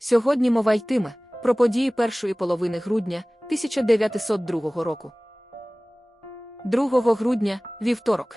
Сьогодні мова йтиме про події першої половини грудня 1902 року. 2 грудня вівторок.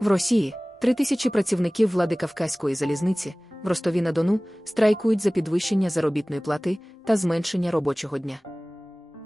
В Росії три тисячі працівників влади Кавказької залізниці в Ростові на Дону страйкують за підвищення заробітної плати та зменшення робочого дня.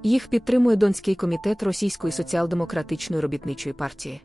Їх підтримує Донський комітет Російської соціал-демократичної робітничої партії.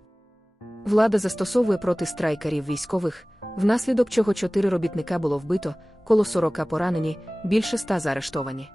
Влада застосовує проти страйкерів військових, внаслідок чого чотири робітника було вбито, коло 40 поранені, більше ста заарештовані.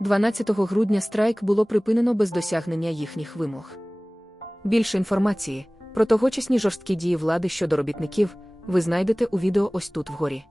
12 грудня страйк було припинено без досягнення їхніх вимог. Більше інформації про тогочасні жорсткі дії влади щодо робітників ви знайдете у відео ось тут вгорі.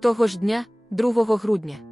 Того ж дня, 2 грудня.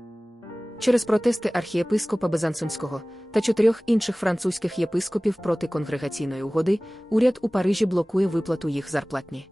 Через протести архієпископа Безансонського та чотирьох інших французьких єпископів проти конгрегаційної угоди, уряд у Парижі блокує виплату їх зарплатні.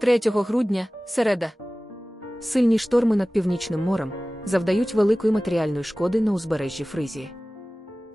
3 грудня середа. Сильні шторми над Північним морем завдають великої матеріальної шкоди на узбережжі Фризії.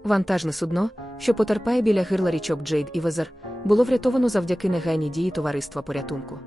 Вантажне судно, що потерпає біля гирла річок Джейд і Везер, було врятовано завдяки негайній дії товариства порятунку.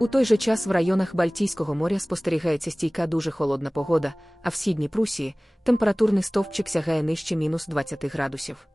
У той же час в районах Бальтійського моря спостерігається стійка дуже холодна погода, а в східній Прусії температурний стовпчик сягає нижче мінус 20 градусів.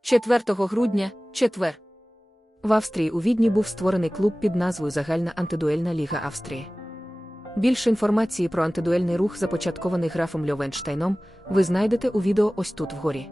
4 грудня четвер. В Австрії у Відні був створений клуб під назвою Загальна антидуельна ліга Австрії. Більше інформації про антидуельний рух, започаткований графом Льовенштайном, ви знайдете у відео ось тут вгорі.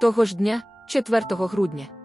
Того ж дня, 4 грудня.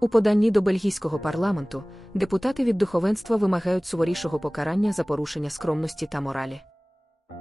У поданні до бельгійського парламенту депутати від духовенства вимагають суворішого покарання за порушення скромності та моралі.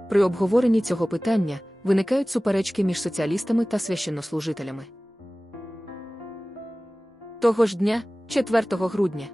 При обговоренні цього питання виникають суперечки між соціалістами та священнослужителями. Того ж дня, 4 грудня,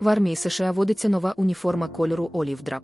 в армії США водиться нова уніформа кольору олів драб.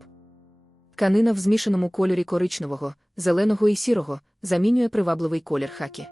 Тканина в змішаному кольорі коричневого, зеленого і сірого замінює привабливий колір хакі.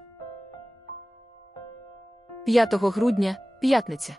5 грудня п'ятниця.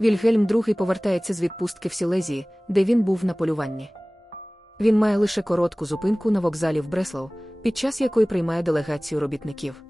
Вільгельм II повертається з відпустки в Сілезії, де він був на полюванні. Він має лише коротку зупинку на вокзалі в Бреслау, під час якої приймає делегацію робітників.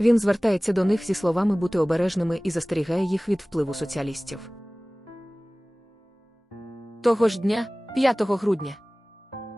Він звертається до них зі словами бути обережними і застерігає їх від впливу соціалістів. Того ж дня, 5 грудня,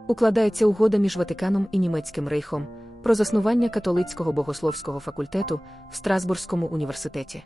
укладається угода між Ватиканом і Німецьким рейхом про заснування католицького богословського факультету в Страсбурзькому університеті.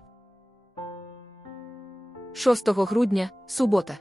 6 грудня субота.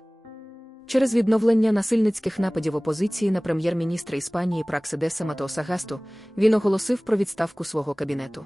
Через відновлення насильницьких нападів опозиції на прем'єр-міністра Іспанії Праксидеса Матоса Гасту він оголосив про відставку свого кабінету.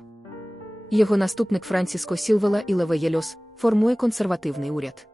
Його наступник Франциско Сілвела і Леве Єльос формує консервативний уряд.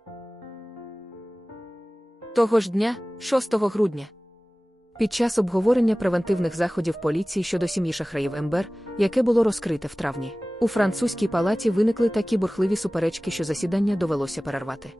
Того ж дня, 6 грудня. Під час обговорення превентивних заходів поліції щодо сім'ї шахраїв Ембер, яке було розкрите в травні, у французькій палаті виникли такі бурхливі суперечки, що засідання довелося перервати.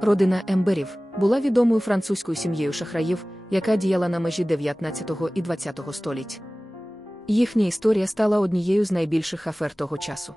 Родина Емберів була відомою французькою сім'єю шахраїв, яка діяла на межі 19 і 20 століть. Їхня історія стала однією з найбільших афер того часу.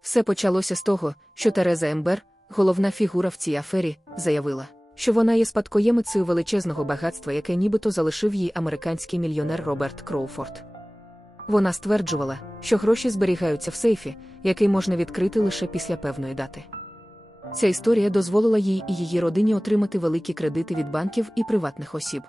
Все почалося з того, що Тереза Ембер, головна фігура в цій афері, заявила що вона є спадкоємицею величезного багатства, яке нібито залишив їй американський мільйонер Роберт Кроуфорд. Вона стверджувала, що гроші зберігаються в сейфі, який можна відкрити лише після певної дати. Ця історія дозволила їй і її родині отримати великі кредити від банків і приватних осіб.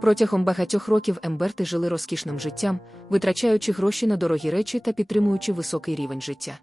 Протягом багатьох років Емберти жили розкішним життям, витрачаючи гроші на дорогі речі та підтримуючи високий рівень життя.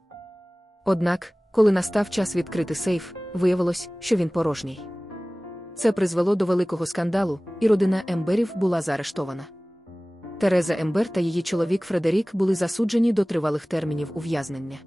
Однак, коли настав час відкрити сейф, виявилось, що він порожній. Це призвело до великого скандалу, і родина Емберів була заарештована. Тереза Ембер та її чоловік Фредерік були засуджені до тривалих термінів ув'язнення.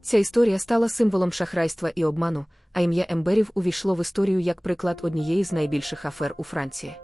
Ця історія стала символом шахрайства і обману, а ім'я Емберів увійшло в історію як приклад однієї з найбільших афер у Франції.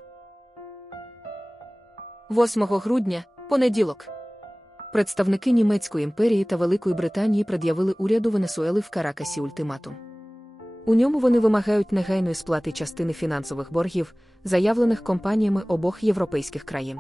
8 грудня понеділок. Представники Німецької імперії та Великої Британії пред'явили уряду Венесуели в Каракасі ультиматум. У ньому вони вимагають негайної сплати частини фінансових боргів, заявлених компаніями обох європейських країн.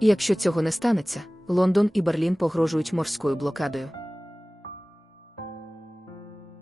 І якщо цього не станеться, Лондон і Берлін погрожують морською блокадою.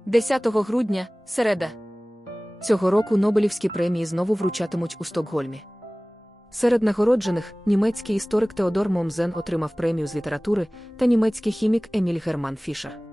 10 грудня середа. Цього року Нобелівські премії знову вручатимуть у Стокгольмі. Серед нагороджених німецький історик Теодор Момзен отримав премію з літератури та німецький хімік Еміль Герман Фішер.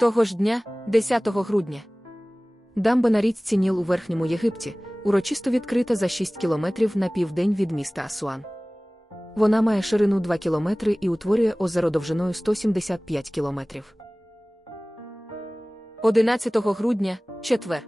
Того ж дня, 10 грудня. Дамба на річці Ніл у Верхньому Єгипті урочисто відкрита за 6 кілометрів на південь від міста Асуан. Вона має ширину 2 кілометри і утворює озеро довжиною 175 кілометрів. 11 грудня, четвер.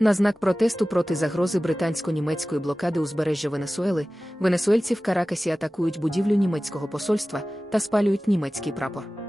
На знак протесту проти загрози британсько-німецької блокади узбережжя Венесуели, венесуельці в Каракасі атакують будівлю німецького посольства та спалюють німецький прапор.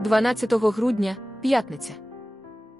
12 грудня, п'ятниця.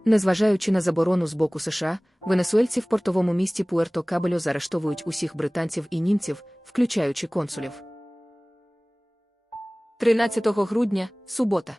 Незважаючи на заборону з боку США, венесуельці в портовому місті Пуерто Кабельо заарештовують усіх британців і німців, включаючи консулів. 13 грудня, субота.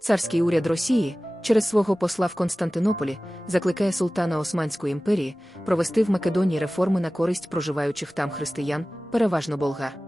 Царський уряд Росії через свого посла в Константинополі закликає султана Османської імперії провести в Македонії реформи на користь проживаючих там християн, переважно болгар.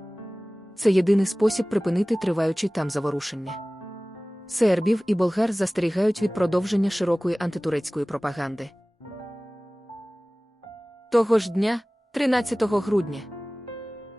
Це єдиний спосіб припинити триваючі там заворушення. Сербів і болгар застерігають від продовження широкої антитурецької пропаганди. Того ж дня, 13 грудня,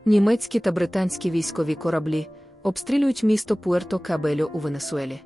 німецькі та британські військові кораблі обстрілюють місто Пуерто Кабельо у Венесуелі.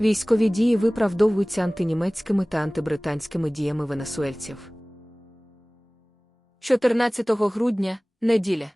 Військові дії виправдовуються антинімецькими та антибританськими діями венесуельців. 14 грудня, неділя.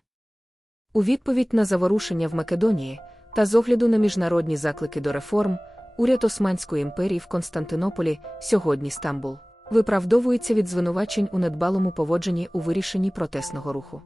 У відповідь на заворушення в Македонії та з огляду на міжнародні заклики до реформ, уряд Османської імперії в Константинополі, сьогодні Стамбул, виправдовується від звинувачень у недбалому поводженні у вирішенні протестного руху.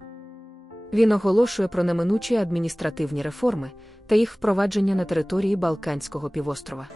Він оголошує про неминучі адміністративні реформи та їх впровадження на території Балканського півострова.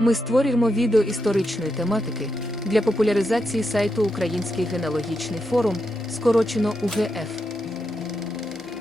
Ми створюємо відео історичної тематики для популяризації сайту Український генеалогічний форум, скорочено УГФ.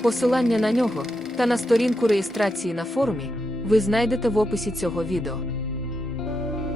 Посилання на нього та на сторінку реєстрації на форумі ви знайдете в описі цього відео.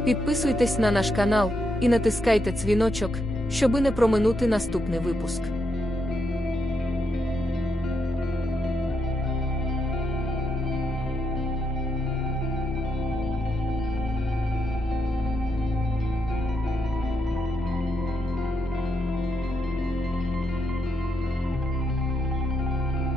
Підписуйтесь на наш канал і натискайте дзвіночок, щоби не проминути наступний випуск.